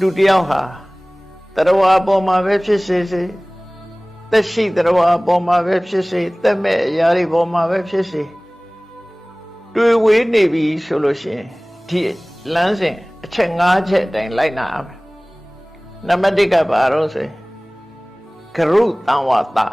လူတစ်ယောက်ဟာတရားဝါပေါ်မှာပဲဖြစ်စေစေသက်ရှိတရားဝါပေါ်မှာပဲဖြစ်စေသက်မဲ့အရာတွေပေါ်မှာပဲဖြစ်စေတွေ့ဝေးနေပြီဆိုလို့ရှိရင်ဒီလမ်းစဉ်အချက်၅ချက်အတိုင်းလိုက်နာရမယ်နံပါတ်၁ကဘာလို့ဆိုရင်ကရုတံဝါတာ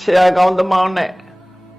ဆရာကောင်းသမောင်းနဲ့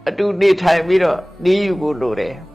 အတူနေထိုင်ပြီးတော့ဤယူဖို့လိုတယ်ဒါ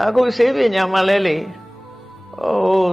အခုစေပညာမှလဲလေဟို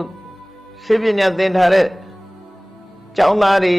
စေပညာသင်ထားတဲ့ကျောင်းသားတွေ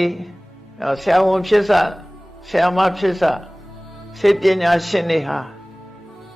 ဆရာဝန်ဖြစ်စဆရာမဖြစ်စစေပညာရှင်တွေဟာ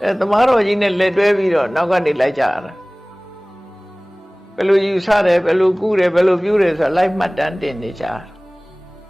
အဲသမားတော်ကြီးနဲ့လက်တွဲပြီးတော့နောက်ကနေလိုက်ကြရတာဘယ်လိုယူဆတယ်ဘယ်လိုကူးတယ်ဘယ်လိုပြုတယ်ဆိုတာလိုက်မှတ်တမ်းတင်နေကြတာ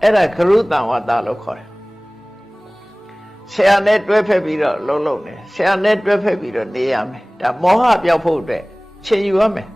အဲ့ဒါကရုတံဝတ္တလို့ခေါ်တယ် ဆရာနဲ့တွဲဖက်ပြီးတော့လုံးလုံးနေဆရာနဲ့တွဲဖက်ပြီးတော့နေရမယ်ဒါမောဟပြောက်ဖို့အတွက်ချိန်ယူရမယ်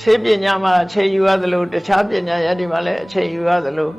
ဆေးပညာမှာအချိန်ယူရသလိုတခြားပညာရည်ဒီမှာလည်းအချိန်ယူရသလို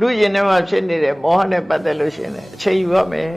လူရင်ထဲမှာဖြစ်နေတဲ့မောဟနဲ့ပတ်သက်လို့ရှိရင်လည်းအချိန်ယူရမယ်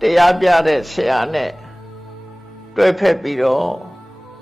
တရားပြတဲ့ဆရာနဲ့တွဲဖက်ပြီးတော့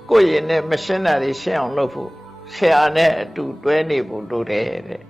ကိုယ့်ရင်နဲ့မရှင်းတာတွေရှင်းအောင်လုပ်ဖို့ဆရာနဲ့အတူတွဲနေဖို့လိုတယ်တဲ့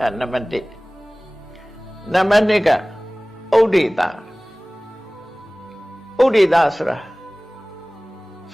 ဒါနံပါတ်1နံပါတ်2ကဥဒိတာဥဒိတာဆိုတာ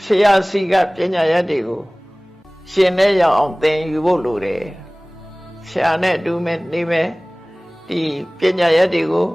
ဆရာစီကပညာရတ်တွေကိုရှင်နဲ့ရအောင်သင်ယူဖို့လိုတယ်ဆရာနဲ့အတူမဲ့နေမဲ့ဒီပညာရတ်တွေကို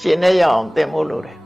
ရှင်နဲ့ရအောင်သင်ဖို့လိုတယ်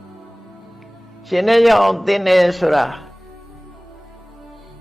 ရှင်နဲ့ရအောင်သင်တယ်ဆိုတာ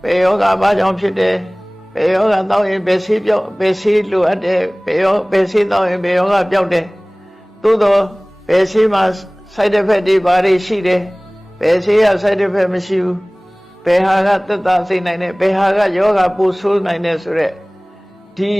ဘယ်ယောဂဘာကြောင့်ဖြစ်တယ် ဘယ်ယောဂတောက်ရင်ဘယ်ဆေးပြောက်ဘယ်ဆေးလိုအပ်တယ်ဘယ်ယောဘယ်ဆေးတောက်ရင်ဘယ်ယောဂပြောက်တယ်သို့တော့ဘယ်ဆေးမှာ side effect တွေဘာတွေရှိတယ်ဘယ်ဆေးရ side effect မရှိဘူးဘယ်ဟာကသက်သာစေနိုင်တယ်ဘယ်ဟာကယောဂပူဆိုးနိုင်တယ်ဆိုရက်ဒီ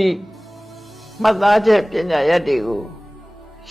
မှတ်သားချက်ပညာရက်တွေကို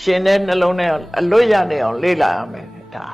ရှင်တဲ့နှလုံးထဲအလွတ်ရနေအောင်လေ့လာရမယ်ဒါ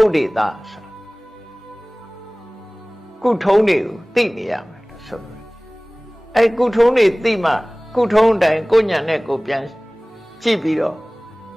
ဥဒိတာဆိုကုထုံးတွေကိုသိနေရမယ်လို့ ဆိုတယ်အဲကုထုံးတွေသိမှကုထုံးတိုင်းကိုညာနဲ့ကိုပြန်ကြည့်ပြီးတော့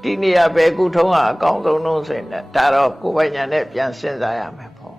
ဒီနေရာပဲကုထုံးကအကောင်းဆုံးလို့ဆိုရင်ဒါတော့ကိုယ်ပိုင်ညာနဲ့ပြန်စဉ်းစားရမယ်ပေါ့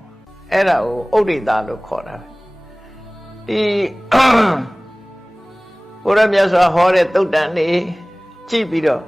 အဲ့ဒါကိုဥဒိတာလို့ခေါ်တာဒီဘုရားမြတ်စွာဟောတဲ့သုတ်တန်နေကြည့်ပြီးတော့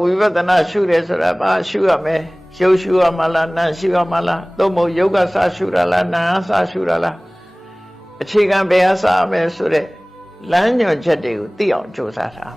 ဝိပဿနာရှုတယ်ဆိုတာဘာရှုရမလဲရုပ်ရှုရမလားနာမ်ရှုရမလားသို့မဟုတ်ယုတ်ကစရှုရလားနာမ်စရှုရလား အခြေခံဘယ်ဟာစရမယ်ဆိုတဲ့လမ်းညွှန်ချက်တွေကိုသိအောင်ကြိုးစားထား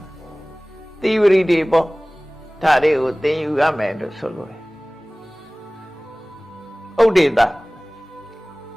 သီဝရီတွေပေါ့ဒါတွေကိုသင်ယူရမယ်လို့ဆိုလိုတယ်ဥဒိတ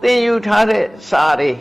သင်ယူထားတဲ့စာတွေ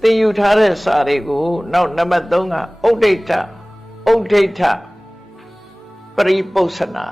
သင်ယူထားတဲ့စာတွေကိုနောက်နံပါတ်3ကဥဒိဋ္ဌဥဒိဋ္ဌပရိပု္ပ္ပနာ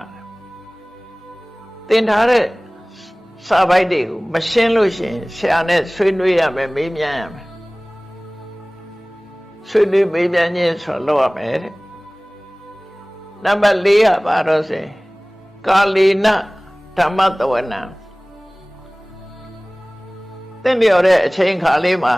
သင်ထားတဲ့ စာပိုက်တွေကိုမရှင်းလို့ရှိရင်ဆရာနဲ့ဆွေးနွေးရမယ်မေးမြန်းရမယ်ဆွေးနွေးမေးမြန်းခြင်းဆိုလုပ်ရမယ်တဲ့နံပါတ်4ကဘာလို့ဆိုရင်ကာလေနဓမ္မတဝနံသင်ပြောတဲ့အချိန်ခါလေးမှာ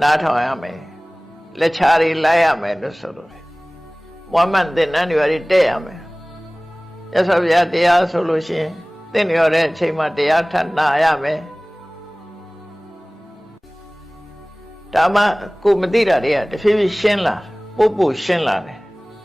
နားထောင်ရမယ်လက်ချာတွေလိုက်ရမယ်လို့ဆိုလို့မွမ်းမန်သင်္นานတွေတက်ရမယ် ရသော်ဗျာတရားဆိုလို့ရှိရင်သင်ရတဲ့အချိန်မှာတရားထပ်နာရမယ်ဒါမှကိုမသိတာတွေကတဖြည်းဖြည်းရှင်းလာပို့ပို့ရှင်းလာတယ်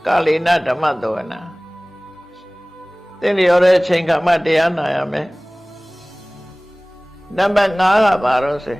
ကာလေနဓမ္မတောဝနာသင်ရတဲ့အချိန်ကမှတရားနာရမယ်နံပါတ်5ကဘာလို့ဆို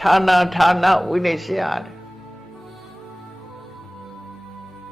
ဌာနာဌာနဝိနိစ္စရတယ်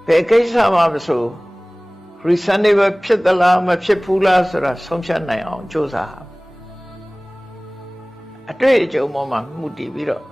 ဘယ်ကိစ္စမှမဆို reasonable ဖြစ်သလားမဖြစ်ဘူးလားဆိုတာဆုံးဖြတ်နိုင်အောင်ကြိုးစားအတွေ့အကြုံပေါ်မှာမှုတည်ပြီးတော့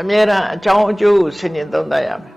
အမြဲတမ်းအကြောင်းအကျိုးကိုဆင်ញင်သုံးသပ်ရမယ်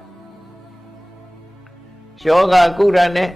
ယောဂကုရနဲ့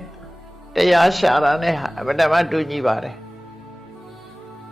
တရားရှာတာနဲ့ဟာအမတမတူညီပါတယ်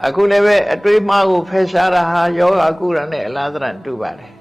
အခုလည်းပဲအတွေးမှားကိုဖယ်ရှားတာဟာယောဂကုရနဲ့အလားသဏ္ဍာန်တူပါတယ်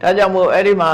ဒါကြောင့်မို့အဲ့ဒီမှာ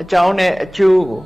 အကြောင်းနဲ့အကျိုးကို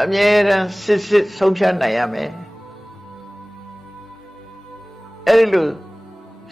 အမြဲတမ်းစစ်စစ်ဆုံးဖြတ်နိုင်ရမယ်အဲ့ဒီလို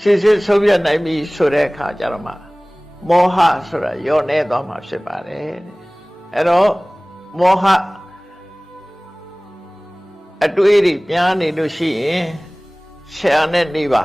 စစ်စစ်ဆုံးဖြတ်နိုင်ပြီဆိုတဲ့အခါကျတော့မှမောဟဆိုတာယောနေသွားမှာဖြစ်ပါတယ်အဲ့တော့မောဟအတွေးတွေပြားနေလို့ရှိရင်ဆရာနဲ့နေပါ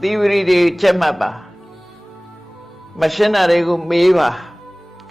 သီဝရီတွေချက်မှတ်ပါမရှင်းတာတွေကိုမေးပါ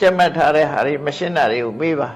ချက်မှတ်ထားတဲ့ဟာတွေမရှင်းတာတွေကိုမေးပါ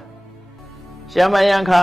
ဆရာမယံခါ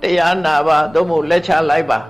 တရားနာပါသို့မဟုတ်လက်ချလိုက်ပါ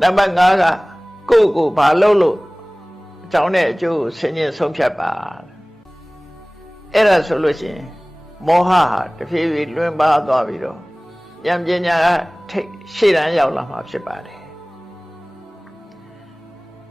နံပါတ်5ကကိုယ့်ကိုယ်ဘာလုပ်လို့အကြောင်းနဲ့အကျိုးကိုဆင်ញင်ဆုံးဖြတ်ပါအဲ့ဒါဆိုလို့ရှိရင်မောဟဟာတဖြည်းဖြည်းလွင်ပါသွားပြီးတော့ဉာဏ်ပညာကထိတ်ရှေ့တန်းရောက်လာမှာဖြစ်ပါတယ်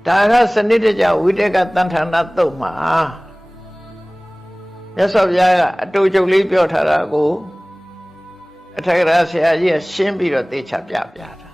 ဒါကစနစ်တကျဝိတက်ကတန်ထာနာတုတ်မှာ မြတ်စွာဘုရားကအတူချုပ်လေးပြောထားတာကိုအထက်ကရာဆရာကြီးကရှင်းပြီးတော့သေချာပြပြတာ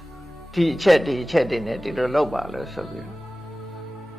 ဒီအချက်ဒီအချက်တွေနဲ့ဒီလိုလုပ်ပါလို့ဆိုပြီးတော့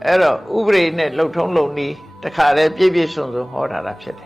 အဲ့တော့ဥပဒေနဲ့လှုပ်ထုံးလုံနီးတခါတည်းပြည့်ပြည့်စုံစုံဟောထားတာဖြစ်တယ်